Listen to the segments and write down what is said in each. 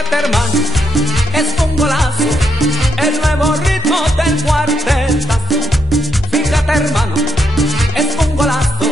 Letterman es un golazo, el nuevo ritmo del cuartetazo. Fíjate hermano, es un golazo,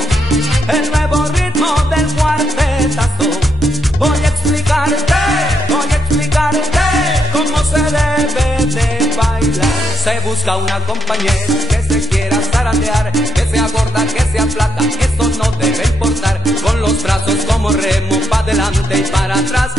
el nuevo ritmo del cuartetazo. Voy a explicarte, voy a explicarte cómo se debe de bailar. Se busca una compañera que se quiera zaratear, que sea gorda, que sea plata, eso no debe importar. Con los brazos como remo, para adelante y para atrás.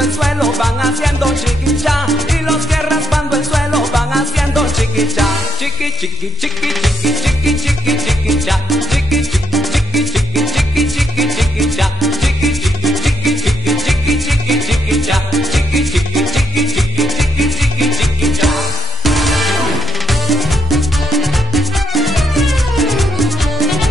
El suelo van haciendo chiquicha. Y los que raspando el suelo van haciendo chiquicha. Chiqui, chiqui, chiqui, chiqui, chiqui,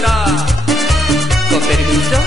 mamacita. Con permiso.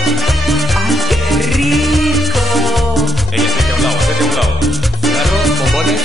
¡Ay, qué rico! Ella se a un lado, hacete a un lado. Cigarros, bombones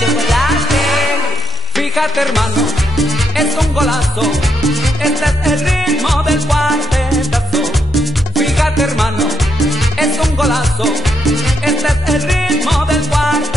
chocolate. Fíjate, hermano, es un golazo. Este es el ritmo del cuartetazo. Fíjate, hermano, es un golazo. Este es el ritmo del cuartetazo.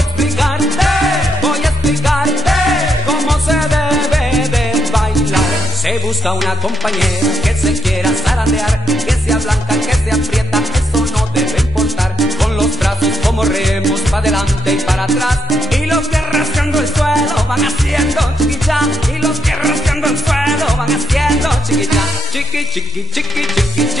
Se busca una compañera que se quiera zarandear, que sea blanca, que sea prieta, eso no debe importar. Con los brazos como remos, para adelante y para atrás. Y los que rascando el suelo van haciendo chiquicha. Y los que rascando el suelo van haciendo chiquicha. Chiqui, chiqui, chiqui, chiqui. Chiqui,